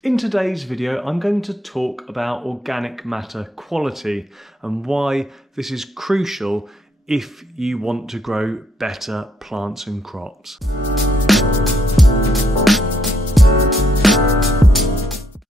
In today's video, I'm going to talk about organic matter quality and why this is crucial if you want to grow better plants and crops.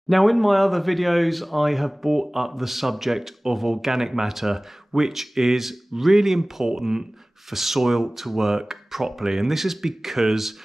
Now in my other videos, I have brought up the subject of organic matter, which is really important for soil to work properly. And this is because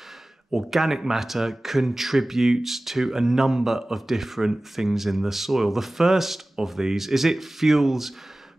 organic matter contributes to a number of different things in the soil. The first of these is it fuels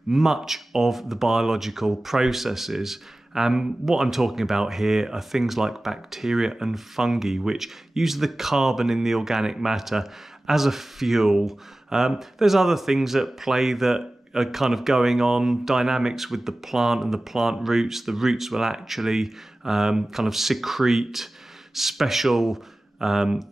much of the biological processes. And what I'm talking about here are things like bacteria and fungi, which use the carbon in the organic matter as a fuel. Um, there's other things at play that are kind of going on, dynamics with the plant and the plant roots. The roots will actually um, kind of secrete special um,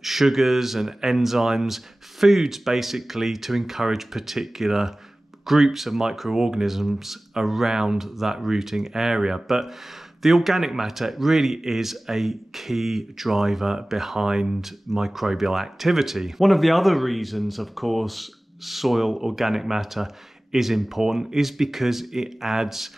sugars and enzymes, foods basically to encourage particular groups of microorganisms around that rooting area. But the organic matter really is a key driver behind microbial activity. One of the other reasons, of course, soil organic matter is important is because it adds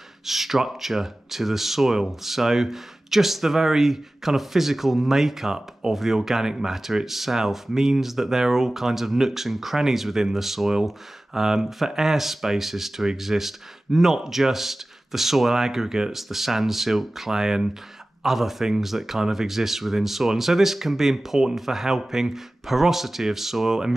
structure to the soil. So just the very kind of physical makeup of the organic matter itself means that there are all kinds of nooks and crannies within the soil um, for air spaces to exist, not just the soil aggregates, the sand, silt, clay, and other things that kind of exist within soil. And so this can be important for helping porosity of soil and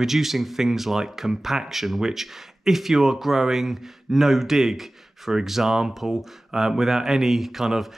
reducing things like compaction, which if you are growing no dig, for example, um, without any kind of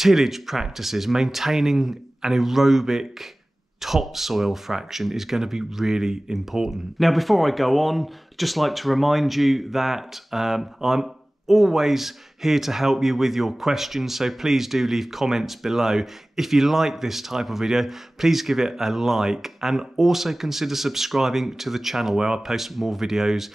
tillage practices, maintaining an aerobic topsoil fraction is going to be really important. Now, before I go on, just like to remind you that um, I'm always here to help you with your questions, so please do leave comments below. If you like this type of video, please give it a like and also consider subscribing to the channel where I post more videos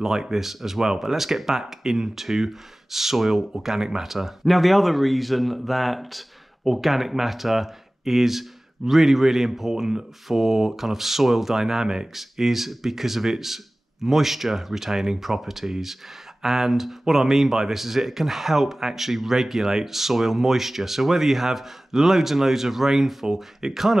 like this as well. But let's get back into soil organic matter. Now, the other reason that organic matter is really, really important for kind of soil dynamics is because of its moisture retaining properties. And what I mean by this is it can help actually regulate soil moisture. So whether you have loads and loads of rainfall, it kind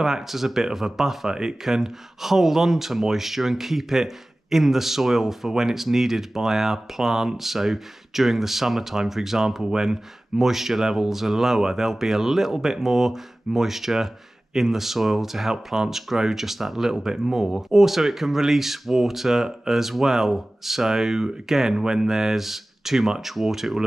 of acts as a bit of a buffer. It can hold on to moisture and keep it in the soil for when it's needed by our plants. So during the summertime, for example, when moisture levels are lower, there'll be a little bit more moisture in the soil to help plants grow just that little bit more. Also, it can release water as well. So again, when there's too much water, it will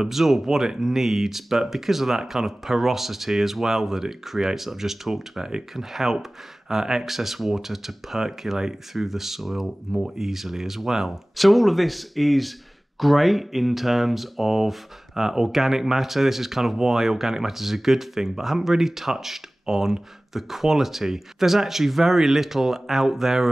absorb what it needs. But because of that kind of porosity as well that it creates that I've just talked about, it can help uh, excess water to percolate through the soil more easily as well. So all of this is great in terms of uh, organic matter. This is kind of why organic matter is a good thing, but I haven't really touched on the quality. There's actually very little out there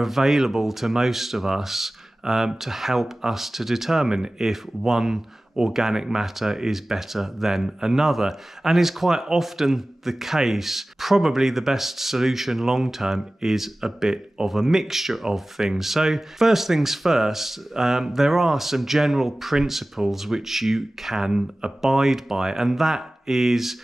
available to most of us um, to help us to determine if one organic matter is better than another and is quite often the case. Probably the best solution long term is a bit of a mixture of things. So, first things first, um, there are some general principles which you can abide by, and that is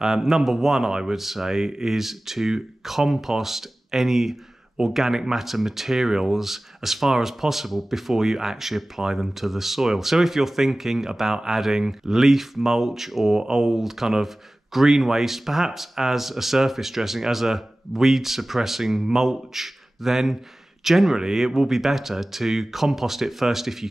um, number one, I would say, is to compost any organic matter materials as far as possible before you actually apply them to the soil. So if you're thinking about adding leaf mulch or old kind of green waste, perhaps as a surface dressing, as a weed suppressing mulch, then generally it will be better to compost it first if you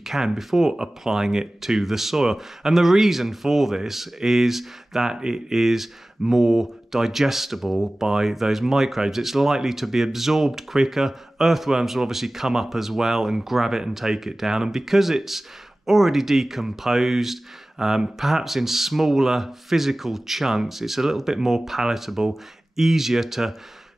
can before applying it to the soil. And the reason for this is that it is more digestible by those microbes. It's likely to be absorbed quicker. Earthworms will obviously come up as well and grab it and take it down. And because it's already decomposed, um, perhaps in smaller physical chunks, it's a little bit more palatable, easier to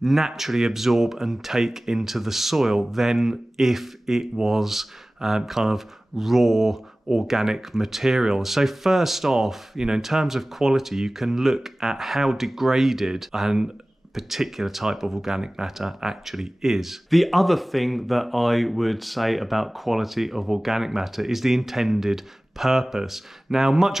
naturally absorb and take into the soil than if it was um, kind of raw organic material. So first off, you know, in terms of quality, you can look at how degraded and particular type of organic matter actually is. The other thing that I would say about quality of organic matter is the intended purpose. Now, much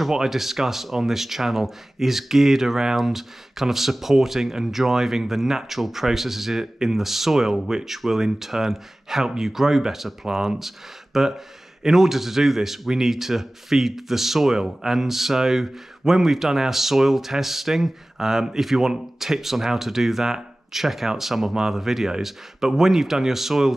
of what I discuss on this channel is geared around kind of supporting and driving the natural processes in the soil, which will in turn help you grow better plants. But in order to do this, we need to feed the soil. And so when we've done our soil testing, um, if you want tips on how to do that, check out some of my other videos. But when you've done your soil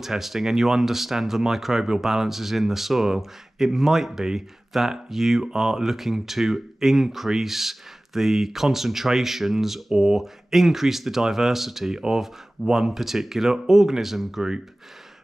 testing and you understand the microbial balances in the soil, it might be that you are looking to increase the concentrations or increase the diversity of one particular organism group.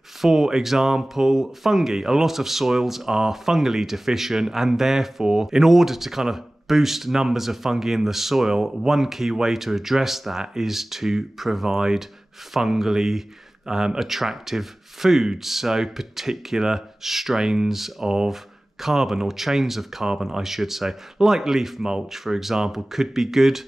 For example, fungi. A lot of soils are fungally deficient and therefore, in order to kind of boost numbers of fungi in the soil, one key way to address that is to provide fungally um, attractive foods. So particular strains of carbon or chains of carbon, I should say, like leaf mulch, for example, could be good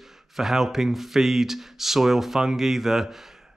for helping feed soil fungi. The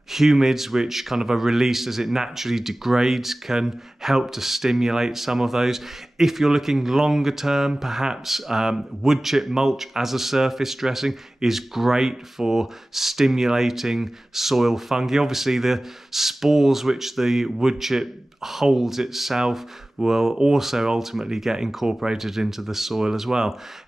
humics which kind of are released as it naturally degrades can help to stimulate some of those. If you're looking longer term, perhaps um, wood chip mulch as a surface dressing is great for stimulating soil fungi. Obviously the spores which the wood chip holds itself will also ultimately get incorporated into the soil as well.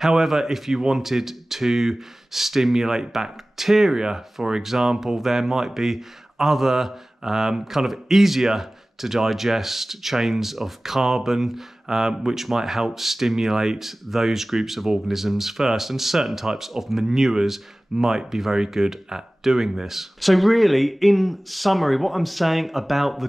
However, if you wanted to stimulate bacteria, for example, there might be other um, kind of easier to digest chains of carbon, um, which might help stimulate those groups of organisms first. And certain types of manures might be very good at doing this. So really, in summary, what I'm saying about the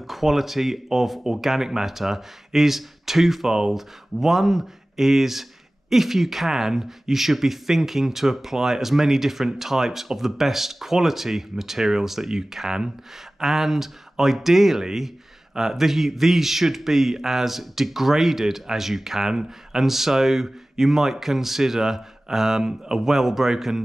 quality of organic matter is twofold. One is if you can, you should be thinking to apply as many different types of the best quality materials that you can. And ideally, uh, the, these should be as degraded as you can. And so you might consider um, a well broken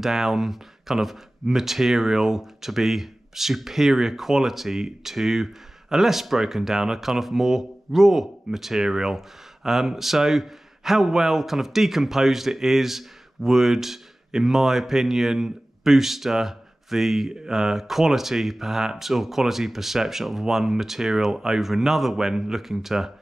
down kind of material to be superior quality to a less broken down, a kind of more raw material. Um, so how well kind of decomposed it is would, in my opinion, boost uh, the uh, quality perhaps or quality perception of one material over another when looking to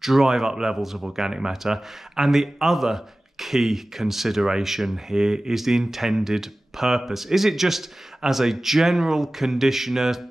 drive up levels of organic matter. And the other key consideration here is the intended purpose. Is it just as a general conditioner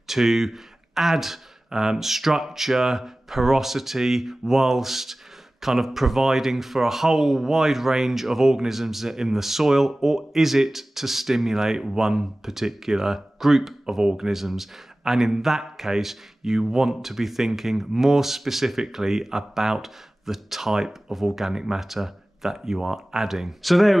to add um, structure, porosity, whilst kind of providing for a whole wide range of organisms in the soil, or is it to stimulate one particular group of organisms? And in that case, you want to be thinking more specifically about the type of organic matter that you are adding. So there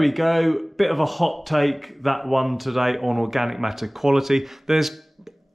we go, bit of a hot take, that one today on organic matter quality. There's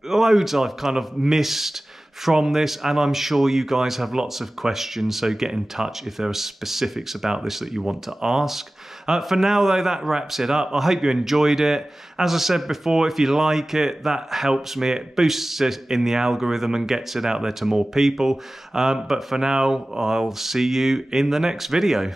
loads I've kind of missed from this and I'm sure you guys have lots of questions so get in touch if there are specifics about this that you want to ask. Uh, for now though that wraps it up. I hope you enjoyed it. As I said before if you like it that helps me. It boosts it in the algorithm and gets it out there to more people. Um, but for now I'll see you in the next video.